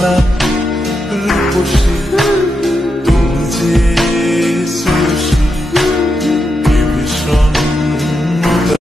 Na rupoštine